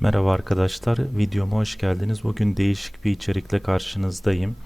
Merhaba arkadaşlar, videoma hoş geldiniz. Bugün değişik bir içerikle karşınızdayım.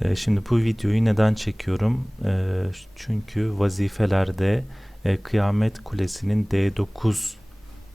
Ee, Şimdi bu videoyu neden çekiyorum? Ee, Çünkü vazifelerde e, Kıyamet Kulesi'nin D9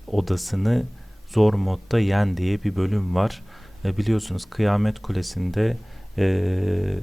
odasını zor modda yen diye bir bölüm var. E, Biliyorsunuz Kıyamet Kulesi'nde e,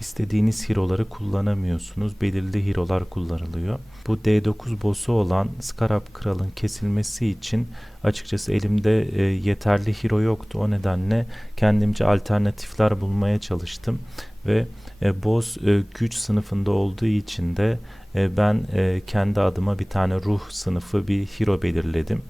istediğiniz hero'ları kullanamıyorsunuz. Belirli hero'lar kullanılıyor. Bu D9 boss'u olan Scarab Kral'ın kesilmesi için açıkçası elimde e, yeterli hero yoktu. O nedenle kendimce alternatifler bulmaya çalıştım ve e, boss e, güç sınıfında olduğu için de e, ben e, kendi adıma bir tane ruh sınıfı bir hero belirledim.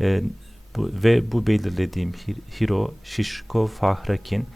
E, bu, ve bu belirlediğim hero Shishko Fahrakin.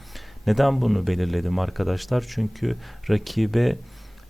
Neden bunu belirledim arkadaşlar? Çünkü rakibe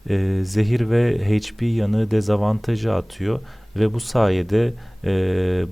e, zehir ve HP yanığı dezavantajı atıyor ve bu sayede e,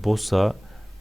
boss'a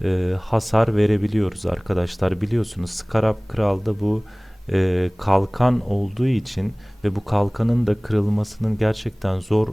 e, hasar verebiliyoruz arkadaşlar. Biliyorsunuz Scarab Kral'da bu e, kalkan olduğu için ve bu kalkanın da kırılmasının gerçekten zor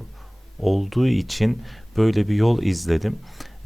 olduğu için böyle bir yol izledim.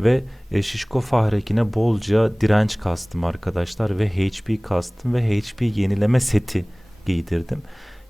Ve e, Şişko Fahrekin'e bolca direnç kastım arkadaşlar ve HP kastım ve HP yenileme seti giydirdim.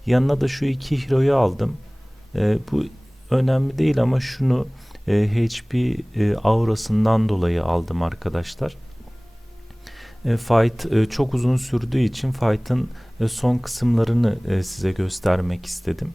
Yanına da şu iki hero'yu aldım. E, bu önemli değil ama şunu e, HP e, aurasından dolayı aldım arkadaşlar. E, fight e, çok uzun sürdüğü için fight'ın e, son kısımlarını e, size göstermek istedim.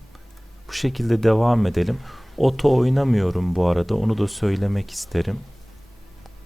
Bu şekilde devam edelim. Oto oynamıyorum bu arada onu da söylemek isterim.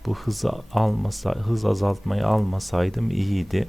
Bu hızı almasa, hız azaltmayı almasaydım iyiydi.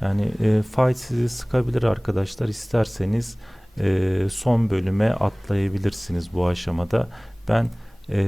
Yani e, fight sizi sıkabilir arkadaşlar. İsterseniz e, son bölüme atlayabilirsiniz bu aşamada. Ben e,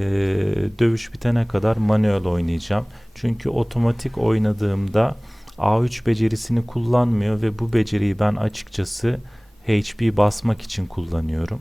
dövüş bitene kadar manuel oynayacağım. Çünkü otomatik oynadığımda A3 becerisini kullanmıyor ve bu beceriyi ben açıkçası HP basmak için kullanıyorum.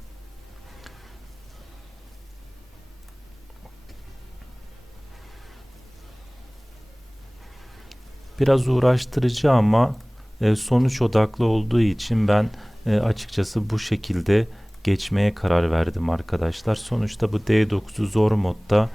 Biraz uğraştırıcı ama e, sonuç odaklı olduğu için ben e, açıkçası bu şekilde geçmeye karar verdim arkadaşlar. Sonuçta bu D9'u zor modda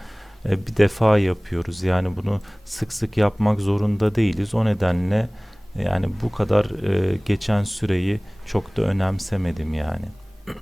e, bir defa yapıyoruz. Yani bunu sık sık yapmak zorunda değiliz. O nedenle e, yani bu kadar e, geçen süreyi çok da önemsemedim yani.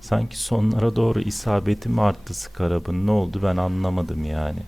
Sanki sonlara doğru isabeti mi arttı Scarab'ın ne oldu ben anlamadım yani.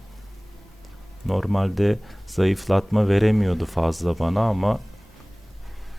Normalde zayıflatma veremiyordu fazla bana ama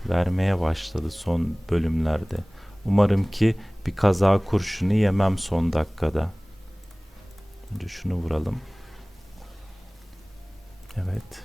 vermeye başladı son bölümlerde. Umarım ki bir kaza kurşunu yemem son dakikada. Önce şunu vuralım. Evet.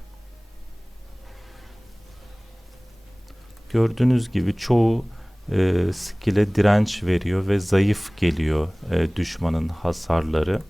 Gördüğünüz gibi çoğu e, skill'e direnç veriyor ve zayıf geliyor e, düşmanın hasarları.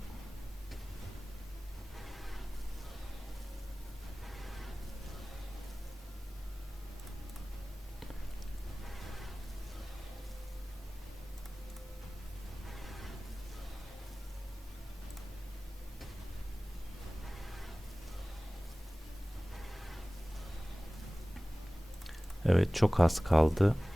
Evet çok az kaldı.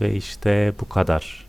Ve işte bu kadar.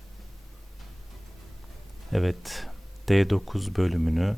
Evet D9 bölümünü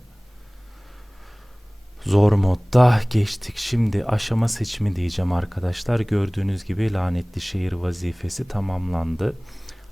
Zor modda geçtik. Şimdi aşama seçimi diyeceğim arkadaşlar. Gördüğünüz gibi lanetli şehir vazifesi tamamlandı.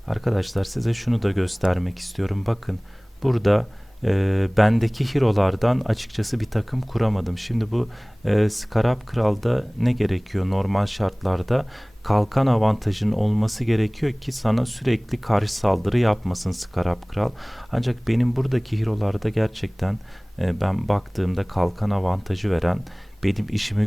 Arkadaşlar size şunu da göstermek istiyorum. Bakın burada e, bendeki hero'lardan açıkçası bir takım kuramadım. Şimdi bu e, Scarab Kral'da ne gerekiyor normal şartlarda? Kalkan avantajın olması gerekiyor ki sana sürekli karşı saldırı yapmasın Scarab Kral. Ancak benim buradaki hero'larda gerçekten e, ben baktığımda kalkan avantajı veren benim işimi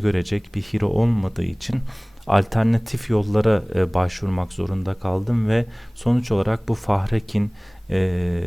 görecek bir hero olmadığı için alternatif yollara e, başvurmak zorunda kaldım ve sonuç olarak bu Fahrekin e,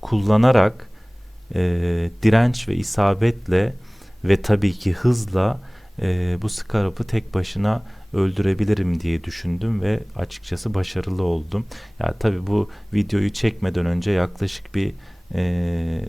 kullanarak e, direnç ve isabetle ve tabii ki hızla e, bu Scarab'ı tek başına öldürebilirim diye düşündüm ve açıkçası başarılı oldum. Ya tabii bu videoyu çekmeden önce yaklaşık bir e,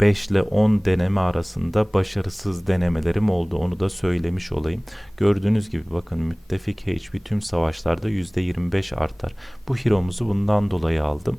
5 ile 10 deneme arasında başarısız denemelerim oldu. Onu da söylemiş olayım. Gördüğünüz gibi bakın müttefik HP tüm savaşlarda %25 artar. Bu hero'muzu bundan dolayı aldım.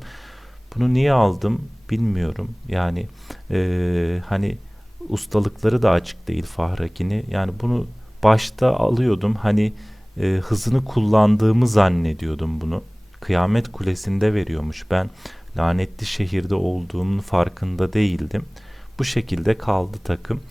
Bunu niye aldım bilmiyorum. Yani e, hani ustalıkları da açık değil Fahrakin'i. Yani bunu başta alıyordum. Hani e, hızını kullandığımı zannediyordum bunu. Kıyamet Kulesi'nde veriyormuş. Ben lanetli şehirde olduğumun farkında değildim. Bu şekilde kaldı takım.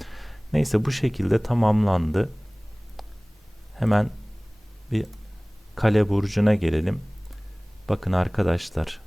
Neyse bu şekilde tamamlandı. Hemen bir kale burcuna gelelim. Bakın arkadaşlar.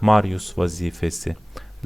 Marius vazifesi.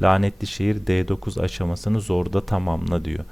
Lanetli şehir D9 aşamasını zorda tamamla diyor.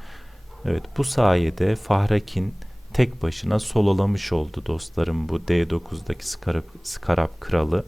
Evet bu sayede Fahrekin tek başına sololamış oldu dostlarım bu D9'daki Skarab, Skarab kralı.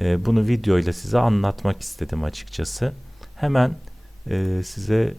Ee, bunu video ile size anlatmak istedim açıkçası. Hemen e, size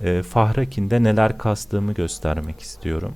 e, Fahrekin'de neler kastığımı göstermek istiyorum.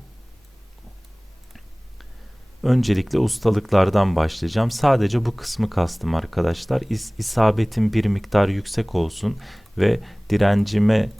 Öncelikle ustalıklardan başlayacağım. Sadece bu kısmı kastım arkadaşlar. İs isabetim bir miktar yüksek olsun ve direncime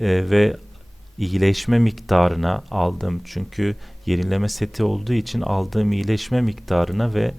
e, ve iyileşme miktarına aldım. Çünkü yenileme seti olduğu için aldığım iyileşme miktarına ve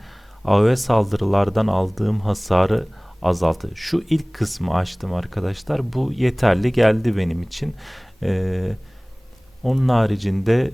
AOE saldırılardan aldığım hasarı azaltı. Şu ilk kısmı açtım arkadaşlar. Bu yeterli geldi benim için. Ee, onun haricinde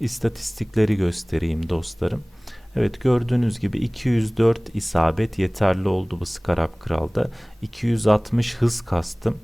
istatistikleri göstereyim dostlarım. Evet gördüğünüz gibi 204 isabet yeterli oldu bu Skarab Kral'da. 260 hız kastım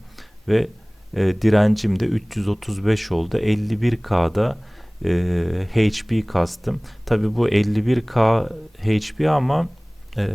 ve e, direncim de 335 oldu. 51K'da e, HP kastım. Tabi bu 51K HP ama e,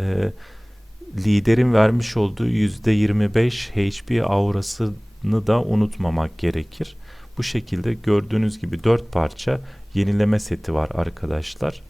liderin vermiş olduğu %25 HP aurasını da unutmamak gerekir. Bu şekilde gördüğünüz gibi 4 parça yenileme seti var arkadaşlar.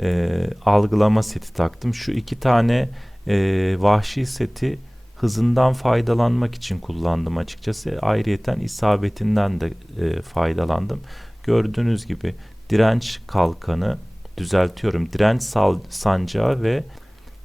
E, algılama seti taktım. Şu iki tane e, vahşi seti hızından faydalanmak için kullandım açıkçası. Ayrıyeten isabetinden de e, faydalandım. Gördüğünüz gibi direnç kalkanı düzeltiyorum. Direnç sancağı ve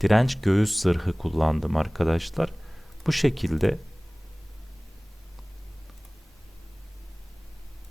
direnç göğüs zırhı kullandım arkadaşlar. Bu şekilde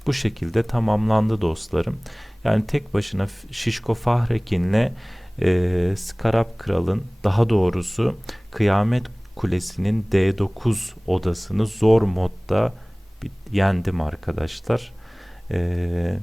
bu şekilde tamamlandı dostlarım. Yani tek başına Şişko Fahrekin'le e, Skarab Kral'ın daha doğrusu Kıyamet Kulesi'nin D9 odasını zor modda yendim arkadaşlar. Ee,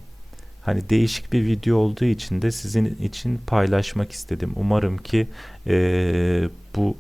hani değişik bir video olduğu için de sizin için paylaşmak istedim. Umarım ki e, bu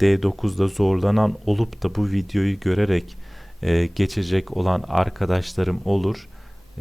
D9'da zorlanan olup da bu videoyu görerek e, geçecek olan arkadaşlarım olur.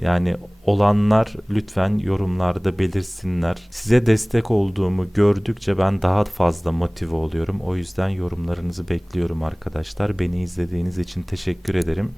Yani olanlar lütfen yorumlarda belirsinler. Size destek olduğumu gördükçe ben daha fazla motive oluyorum. O yüzden yorumlarınızı bekliyorum arkadaşlar. Beni izlediğiniz için teşekkür ederim.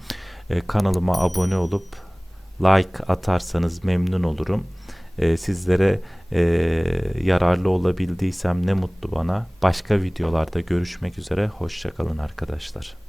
Ee, kanalıma abone olup like atarsanız memnun olurum. Ee, sizlere e, yararlı olabildiysem ne mutlu bana. Başka videolarda görüşmek üzere. Hoşçakalın arkadaşlar.